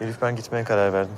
Elif ben gitmeye karar verdim.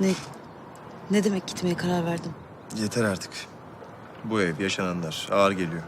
Ne? Ne demek gitmeye karar verdim? Yeter artık. Bu ev, yaşananlar ağır geliyor.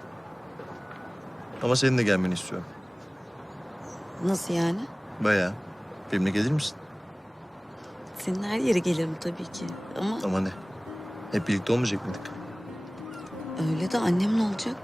Ama senin de gelmeni istiyorum. Nasıl yani? Bayağı. Benimle gelir misin? Senin her yere gelirim tabii ki. Ama Ama ne? Hep birlikte olmayacak mıydık? öyle de annem ne olacak?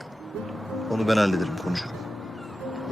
Onu ben hallederim, konuşurum.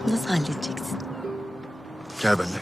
Nasıl halledeceksin? Gel benimle.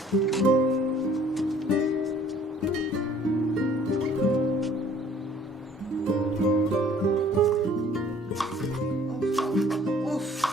Of.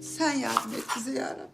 Sen yardım et bize yarabbim.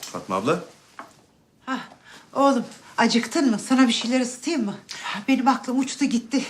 Fatma abla. Hah, oğlum acıktın mı? Sana bir şeyler ısıtayım mı? Benim aklım uçtu gitti.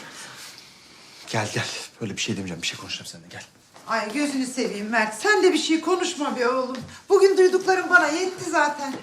Gel gel. Öyle bir şey demeyeceğim. Bir şey konuşacağım seninle. Gel. Ay gözünü seveyim Mert. Sen de bir şey konuşma be oğlum. Bugün duyduklarım bana yetti zaten.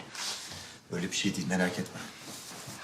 Öyle bir şey değil, merak etme.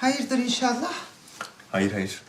Hayırdır inşallah. Hayır hayır.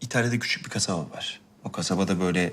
İtalya'da küçük bir kasaba var. O kasabada böyle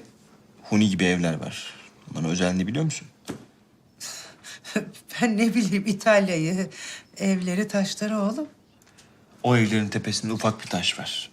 huni gibi evler var. Onların özelliğini biliyor musun? Ben ne bileyim İtalya'yı, evleri, taşları oğlum. O evlerin tepesinde ufak bir taş var.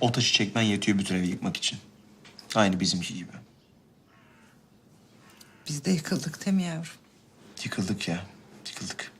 O taşı çekmen yetiyor bütün evi yıkmak için. Aynı bizimki gibi. Biz de yıkıldık değil mi yavrum? Yıkıldık ya. Yıkıldık.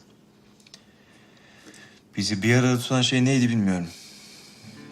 Bizi bir arada tutan şey neydi bilmiyorum.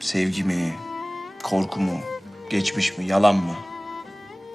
Sevgi mi? Korku mu? Geçmiş mi? Yalan mı?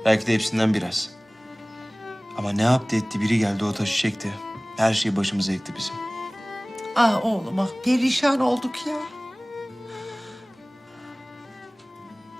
Belki de hepsinden biraz. Ama ne yaptı etti biri geldi o taşı çekti. Her şeyi başımıza yıktı bizim. Ah oğlum ah perişan olduk ya.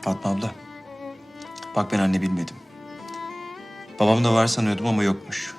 Fatma abla. Bak ben anne bilmedim. Babam da var sanıyordum ama yokmuş.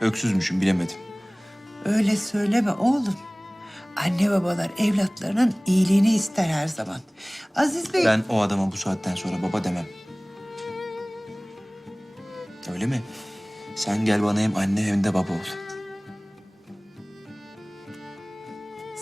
Öksüzmüşüm bilemedim. Öyle söyleme oğlum. Anne babalar evlatlarının iyiliğini ister her zaman. Aziz Bey... Ben o adama bu saatten sonra baba demem. Öyle mi? Sen gel bana hem anne hem de baba ol.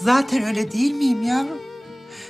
Zaten öyle değil miyim yavrum?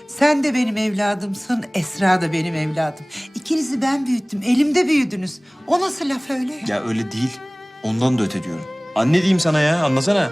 Sen de benim evladımsın, Esra da benim evladım. İkinizi ben büyüttüm, elimde büyüdünüz. O nasıl laf öyle? Ya öyle değil. Ondan da öte diyorum. Anne diyeyim sana ya anlasana.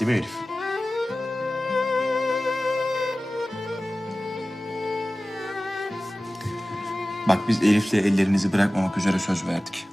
Değil mi Elif? Bak biz Elif'le ellerinizi bırakmamak üzere söz verdik.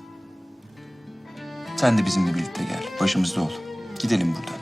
Sen de bizimle birlikte gel. Başımızda ol. Gidelim buradan.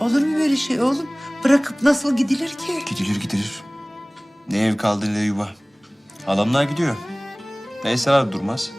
Olur mu böyle şey oğlum? Bırakıp nasıl gidilir ki? Gidilir gidilir. Ne ev kaldı ne yuva. Adamlar gidiyor. Neyse abi durmaz.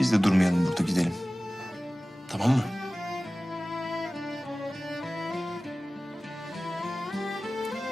Biz de durmayalım burada gidelim. Tamam mı?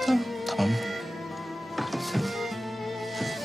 Tamam. Tamam mı?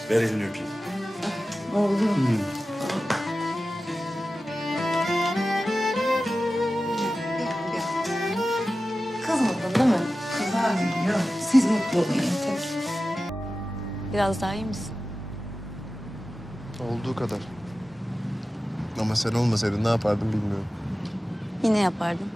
Ver elini öpeyim. Oğlum. Gel, mutlu olun yeter. Biraz daha iyi misin? Olduğu kadar. Ama sen olmasaydın ne yapardım bilmiyorum. Yine yapardım.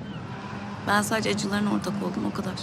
Ben sadece acılarına ortak oldum o kadar.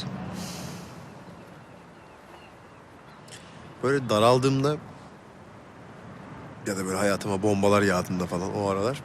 Böyle daraldığımda ya da böyle hayatıma bombalar yağdığında falan o aralar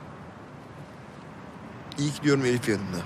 iyi ki diyorum Elif yanımda.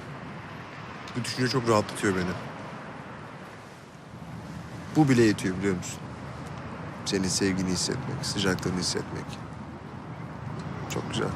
Bu düşünce çok rahatlatıyor beni. Bu bile yetiyor biliyor musun? Senin sevgini hissetmek, sıcaklığını hissetmek. Çok güzel.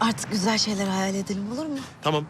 Artık güzel şeyler hayal edelim olur mu? Tamam.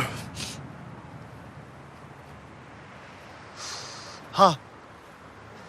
ha.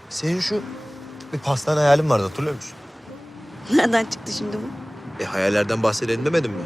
Senin şu bir pastane hayalin vardı hatırlıyor musun? Nereden çıktı şimdi bu? E hayallerden bahsedelim demedim mi?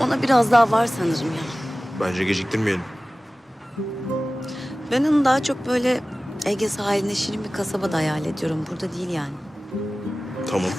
Ona biraz daha var sanırım ya. Bence geciktirmeyelim. Ben onu daha çok böyle Ege sahiline şirin bir kasabada hayal ediyorum. Burada değil yani. Tamam.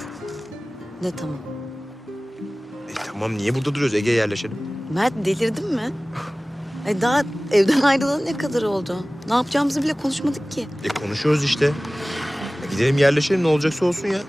Ne tamam. E tamam niye burada duruyoruz? Ege'ye yerleşelim. Mert delirdin mi? Ay daha evden ayrılalı ne kadar oldu? Ne yapacağımızı bile konuşmadık ki. E konuşuyoruz işte. E, gidelim yerleşelim ne olacaksa olsun ya.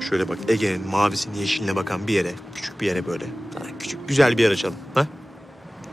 Şöyle bak Ege'nin mavisini yeşiline bakan bir yere, küçük bir yere böyle. Ha, küçük güzel bir yer açalım. Ha?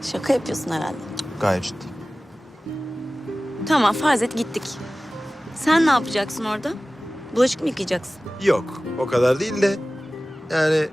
Şaka yapıyorsun herhalde. Gayet ciddi. Tamam farz et gittik. Sen ne yapacaksın orada? Bulaşık mı yıkayacaksın? Yok, o kadar değil de yani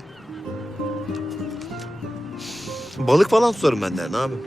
balık falan tutarım ben der. Ne yapayım?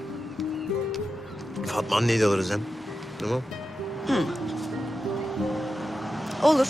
Fatma anneyi de alırız hem. Tamam. Olur.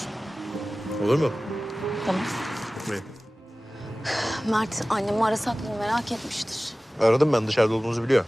Olur mu? Tamam. Ne? Mert annemi arasak mı merak etmiştir. Aradım ben dışarıda olduğunuzu biliyor.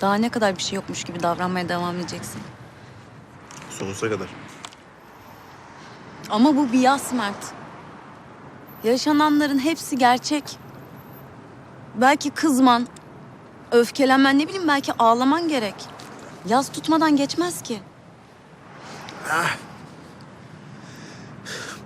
Daha ne kadar bir şey yokmuş gibi davranmaya devam edeceksin. Sonsuza kadar. Ama bu bir yas Mert. Yaşananların hepsi gerçek. Belki kızman, öfkelenmen ne bileyim belki ağlaman gerek. Yaz tutmadan geçmez ki.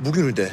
Bugünü de,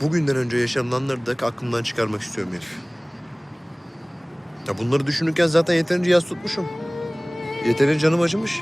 bugünden önce yaşananları da aklımdan çıkarmak istiyorum Elif. Ya bunları düşünürken zaten yeterince yas tutmuşum. Yeterince canım acımış.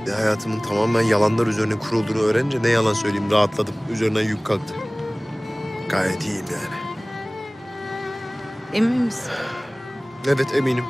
Bir de hayatımın tamamen yalanlar üzerine kurulduğunu öğrenince ne yalan söyleyeyim rahatladım. Üzerinden yük kalktı. Gayet iyiyim yani. Emin misin? Evet eminim.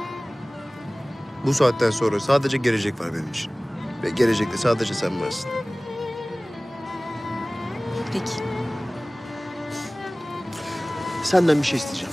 Bu saatten sonra sadece gelecek var benim için. Ve gelecekte sadece sen varsın. Peki. Senden bir şey isteyeceğim.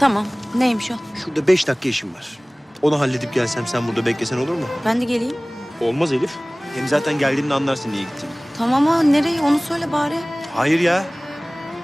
Tamam. Neymiş o? Şurada beş dakika işim var. Onu halledip gelsem sen burada beklesen olur mu? Ben de geleyim. Olmaz Elif. Hem zaten geldiğinde anlarsın niye gittiğimi. Tamam ama nereye onu söyle bari. Hayır ya.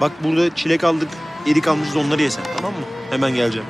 Bak burada çilek aldık, erik almışız onları yesen tamam mı? Hemen geleceğim.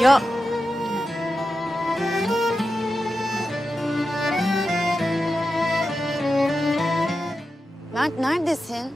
Ya Mert neredesin?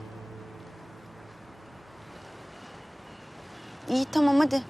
İyi tamam hadi.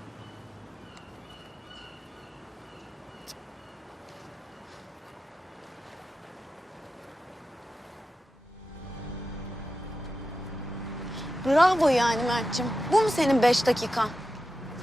Bravo yani Mert'cim. Bu mu senin beş dakikan?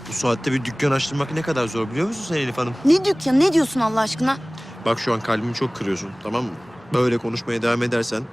Bu saatte bir dükkan açtırmak ne kadar zor biliyor musun sen Elif Hanım? Ne dükkanı? Ne diyorsun Allah aşkına? Bak şu an kalbimi çok kırıyorsun tamam mı? Böyle konuşmaya devam edersen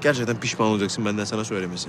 gerçekten pişman olacaksın benden sana söylemesi.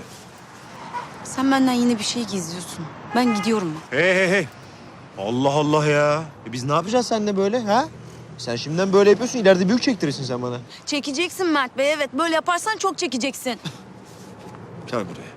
Sen benden yine bir şey gizliyorsun. Ben gidiyorum bak. Hey hey hey. Allah Allah ya. E biz ne yapacağız seninle böyle ha? Sen şimdiden böyle yapıyorsun ileride büyük çektirirsin sen bana. Çekeceksin Mert Bey evet. Böyle yaparsan çok çekeceksin. Gel buraya.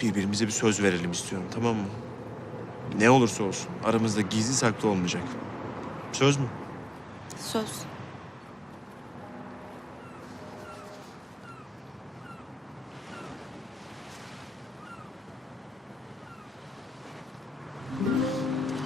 Birbirimize bir söz verelim istiyorum tamam mı? Ne olursa olsun aramızda gizli saklı olmayacak. Söz mü? Söz.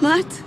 Mert.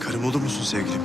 Karım olur musun sevgilim?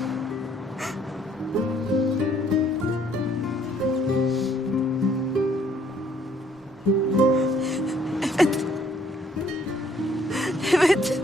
Evet.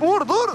Dur dur.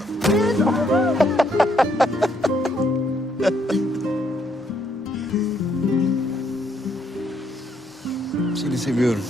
Seni seviyorum.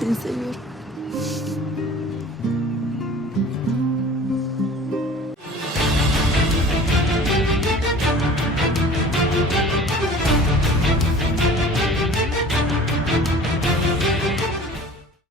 Seni seviyorum.